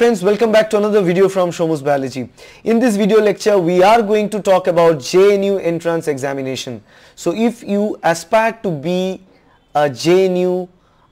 friends, welcome back to another video from Shomu's Biology. In this video lecture, we are going to talk about JNU entrance examination. So if you aspire to be a JNU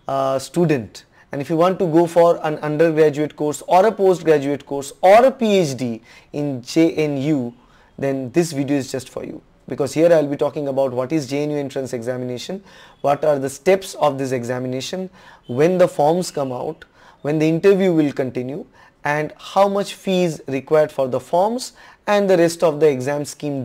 uh, student and if you want to go for an undergraduate course or a postgraduate course or a PhD in JNU, then this video is just for you because here I will be talking about what is JNU entrance examination, what are the steps of this examination, when the forms come out, when the interview will continue and how much fees required for the forms and the rest of the exam scheme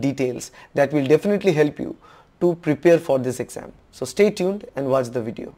details that will definitely help you to prepare for this exam. So stay tuned and watch the video.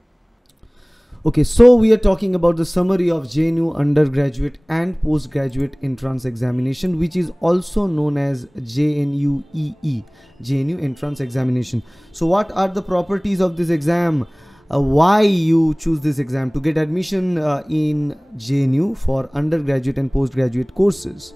Okay, so we are talking about the summary of JNU undergraduate and postgraduate entrance examination, which is also known as JNU EE, JNU entrance examination. So, what are the properties of this exam? Uh, why you choose this exam to get admission uh, in JNU for undergraduate and postgraduate courses.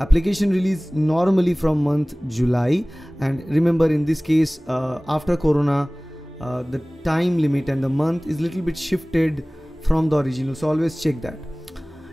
Application release normally from month July and remember in this case uh, after Corona uh, the time limit and the month is little bit shifted from the original so always check that.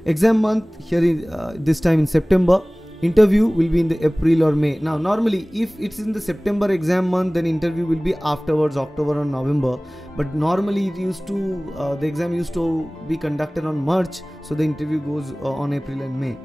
Exam month here in, uh, this time in September interview will be in the April or May. Now normally if it's in the September exam month then interview will be afterwards October or November but normally it used to uh, the exam used to be conducted on March so the interview goes uh, on April and May.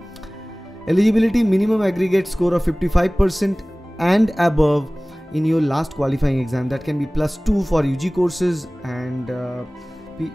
Eligibility minimum aggregate score of 55% and above in your last qualifying exam that can be plus 2 for UG courses and uh,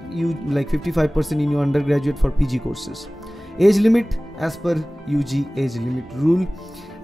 you like 55% in your undergraduate for PG courses age limit as per UG age limit rule.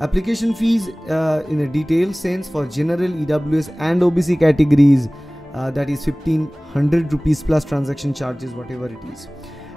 Application fees uh, in a detailed sense for general EWS and OBC categories uh, that is 1500 rupees plus transaction charges whatever it is.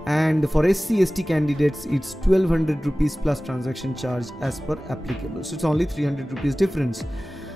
And for SC ST candidates it's 1200 rupees plus transaction charge as per applicable. So it's only 300 rupees difference.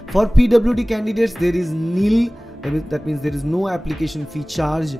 For PWD candidates there is nil that means there is no application fee charge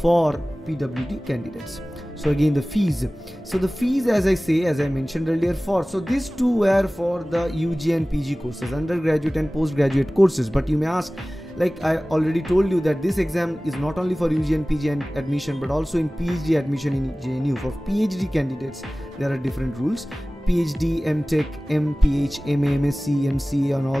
for PWD candidates so again the fees. So the fees as i say as i mentioned earlier for so these two were for the ug and pg courses undergraduate and postgraduate courses. But you may ask like i already told you that this exam is not only for ug and pg admission but also in phd admission in jnu for phd candidates there are different rules PhD, MTech, MPH, MA, MSc, MCA, and all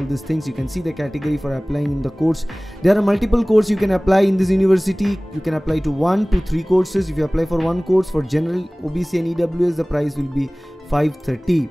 these things. You can see the category for applying in the course. There are multiple courses you can apply in this university. You can apply to one to three courses. If you apply for one course for general OBC and EWS, the price will be 530.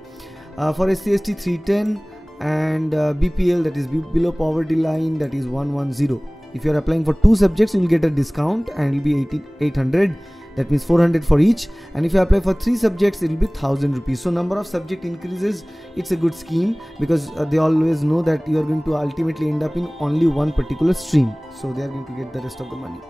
Uh, for SCST 310 and uh, BPL that is below poverty line that is 110. If you are applying for two subjects, you will get a discount and it will be 80, 800 that means 400 for each. And if you apply for three subjects it will be 1000 rupees. So number of subject increases. It's a good scheme because uh, they always know that you are going to ultimately end up in only one particular stream. So they are going to get the rest of the money.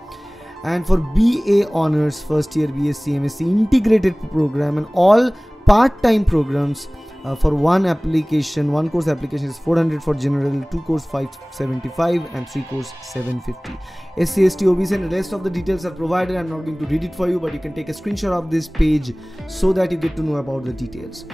And for BA honors first year BSc MSc integrated program and all part-time programs uh, for one application one course application is 400 for general two course 575 and three course 750 SCST OBC and the rest of the details are provided. I'm not going to read it for you but you can take a screenshot of this page so that you get to know about the details.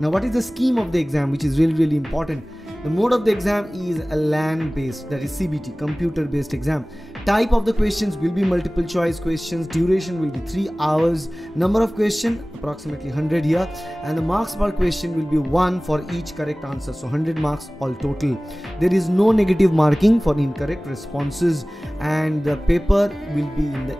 Now what is the scheme of the exam which is really really important the mode of the exam is a LAN based, that is CBT, computer based exam. Type of the questions will be multiple choice questions. Duration will be 3 hours. Number of question approximately 100 here. And the marks per question will be 1 for each correct answer. So 100 marks all total. There is no negative marking for incorrect responses. And the paper will be in the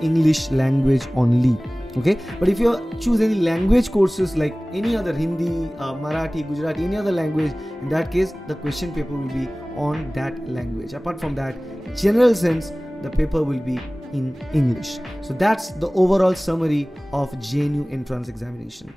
English language only okay? But if you choose any language courses like any other hindi uh, marathi gujarati any other language in that case the question paper will be on that language. Apart from that general sense the paper will be in english. So that's the overall summary of jnu entrance examination.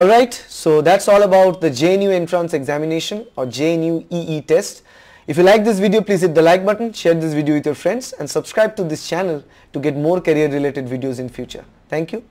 Alright, so that's all about the JNU entrance examination or JNU EE test. If you like this video, please hit the like button, share this video with your friends and subscribe to this channel to get more career related videos in future. Thank you.